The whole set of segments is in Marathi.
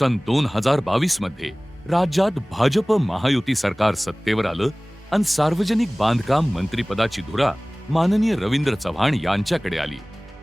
सन दोन हजार बावीसमध्ये राज्यात भाजप महायुती सरकार सत्तेवर आलं आणि सार्वजनिक बांधकाम मंत्रीपदाची धुरा माननीय रवींद्र चव्हाण यांच्याकडे आली.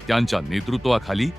त्यांच्या नेतृत्वाखाली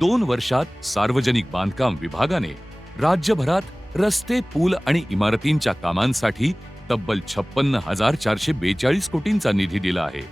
दोन वर्षात सार्वजनिक बांधकाम विभागाने राज्यभरात रस्ते पूल आणि इमारतींच्या कामांसाठी तब्बल छप्पन्न हजार चारशे बेचाळीस कोटींचा निधी दिला आहे.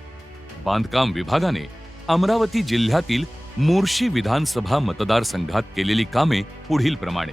बांधकाम विभागाने अमरावती जिल्ह्यातील मोर्शी विधानसभा मतदारसंघात केलेली कामे पुढील प्रमाणे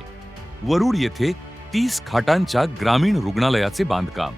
वरुड येथे तीस खाटांच्या ग्रामीण रुग्णालयाचे बांधकाम.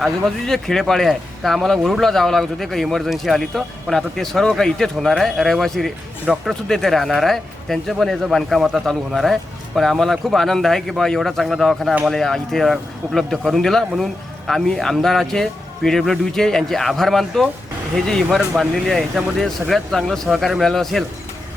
आजूबाजूचे जे खेडेपाडे आहे तर आम्हाला वरुडला जावं लागत होते काही इमर्जन्सी आली तर. पण आता ते सर्व काही इथेच होणार आहे. रहिवासी डॉक्टरसुद्धा इथे राहणार आहे. त्यांचं पण याचं बांधकाम आता चालू होणार आहे. पण आम्हाला खूप आनंद आहे की बा एवढा चांगला दवाखाना आम्हाला इथे उपलब्ध करून दिला. म्हणून आम्ही आमदाराचे पी डब्ल्यू डीचे यांचे आभार मानतो. हे जे इमारत बांधलेली आहे याच्यामध्ये सगळ्यात चांगलं सहकार्य मिळालं असेल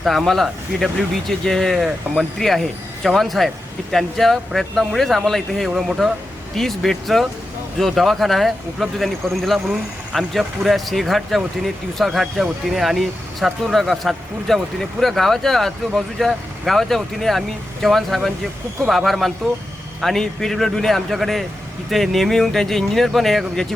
तर आम्हाला पी डब्ल्यू डीचे जे मंत्री आहे चव्हाण साहेब की त्यांच्या प्रयत्नामुळेच आम्हाला इथे हे एवढं मोठं तीस बेडचं जो दवाखाना आहे उपलब्ध त्यांनी करून दिला. म्हणून आमच्या पुऱ्या सेघाटच्या वतीने तिवसा घाटच्या वतीने आणि सातूर सातपूरच्या वतीने पुऱ्या गावाच्या आजूबाजूच्या गावाच्या वतीने आम्ही चव्हाण साहेबांचे खूप खूप आभार मानतो. आणि पी डब्ल्यू डीने आमच्याकडे इथे नेहमी येऊन त्यांचे इंजिनियर पण हे याची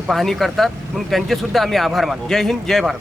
पाहणी करतात. म्हणून त्यांचेसुद्धा आम्ही आभार मानतो. जय हिंद जय भारत.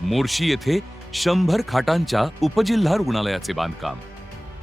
मोर्शी येथे शंभर खाटांच्या उपजिल्हा रुग्णालयाचे बांधकाम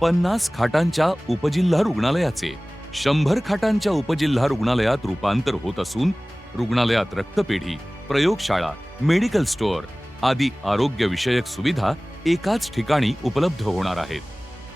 पन्नास खाटांच्या उपजिल्हा रुग्णालयाचे शंभर खाटांच्या उपजिल्हा रुग्णालयात रूपांतर होत असून रुग्णालयात रक्तपेढी प्रयोगशाळा मेडिकल स्टोअर आदी आरोग्यविषयक सुविधा एकाच ठिकाणी उपलब्ध होणार आहेत.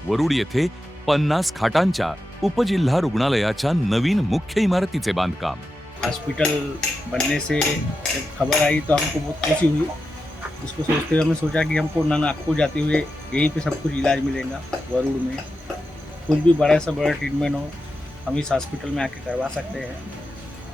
वरुड येथे पन्नास खाटांच्या उपजिल्हा रुग्णालयाच्या नवीन मुख्य इमारतीचे बांधकाम. हॉस्पिटल बनने से जब खबर आई तो हमको बहुत खुशी हुई। उसको सोचते हुए हमने सोचा कि हमको ना नागपुर जाते हुए यहीं पे सब कुछ इलाज मिलेगा वरुड़ में। कुछ भी बड़ा सा बड़ा ट्रीटमेंट हो, हम इस हॉस्पिटल में आके करवा सकते हैं।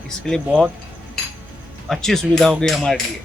इसके लिए बहुत अच्छी सुविधा हो गई हमारे लिए।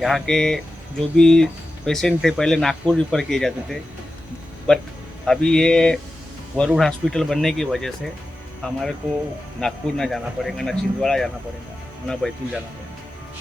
यहाँ के जो भी पेशेंट थे, पहले नागपुर रिफर किए जाते थे। बट अभी ये वरुण हॉस्पिटल बनने की वजह से हमारे को नागपुर ना जाना पड़ेगा, ना छिंदवाड़ा जाना पड़ेगा, ना बैतूल जाना पड़ेगा।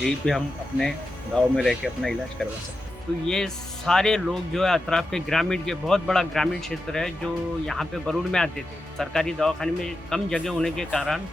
यहीं पे हम अपने गाँव में रह के अपना इलाज करवा सकते हैं। तो ये सारे लोग जो है अतराफ के ग्रामीण के बहुत बड़ा ग्रामीण क्षेत्र है जो यहाँ पे बरूड में आते थे। सरकारी दवाखाने में कम जगह होने के कारण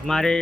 हमारे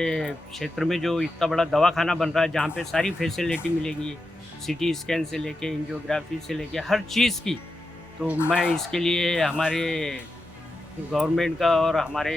क्षेत्र में जो इतना बड़ा दवाखाना बन रहा है जहाँ पे सारी फैसिलिटी मिलेगी सीटी स्कैन से लेके एंजियोग्राफी से लेके हर चीज़ की तो मैं इसके लिए हमारे गवर्नमेंट का और हमारे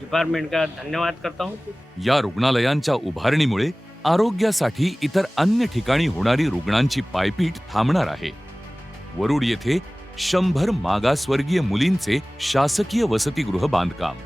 डिपार्टमेंट का धन्यवाद करता हूँ। या रुग्णालयांच्या उभारणीमुळे आरोग्यासाठी इतर अन्य ठिकाणी होणारी रुग्णांची पायपीट थांबणार आहे. वरुड येथे शंभर मागासवर्गीय मुलींचे शासकीय वसतिगृह बांधकाम.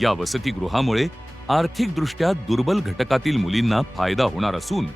या वसतिगृहामुळे आर्थिकदृष्ट्या दुर्बल घटकातील मुलींना फायदा होणार असून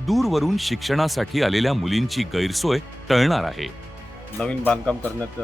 दूरवरून शिक्षणासाठी आलेल्या मुलींची गैरसोय टळणार आहे. नवीन बांधकाम करण्यात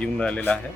येऊन राहिलेलं आहे.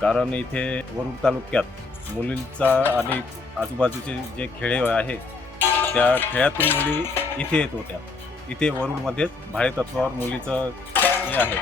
कारण इथे वरुड तालुक्यात मुलींचा आणि आजूबाजूचे जे खेडे आहे त्या खेड्यातून मुली इथे येत होत्या. इथे वरुडमध्येच भाडे तत्वावर मुलीचं हे आहे.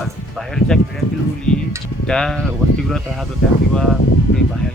आज बाहेरच्या खेड्यातील मुली त्या वसतिगृहात राहत होत्या किंवा कुठे बाहेर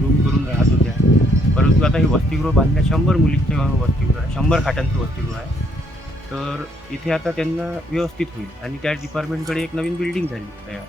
रूम करून राहत होत्या. परंतु आता हे वसतिगृह बांधल्या शंभर मुलींचे वसतिगृह आहे शंभर खाटांचं वसतिगृह आहे. तर इथे आता त्यांना व्यवस्थित होईल आणि त्या डिपार्टमेंटकडे एक नवीन बिल्डिंग झाली तयार.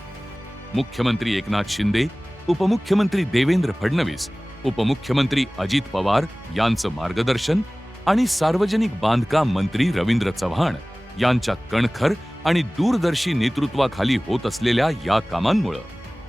मुख्यमंत्री एकनाथ शिंदे उपमुख्यमंत्री देवेंद्र फडणवीस उपमुख्यमंत्री अजित पवार यांचं मार्गदर्शन आणि सार्वजनिक बांधकाम मंत्री रवींद्र चव्हाण यांच्या कणखर आणि दूरदर्शी नेतृत्वाखाली होत असलेल्या या कामांमुळं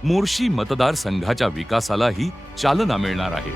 मोर्शी मतदारसंघाच्या विकासालाही चालना मिळणार आहे.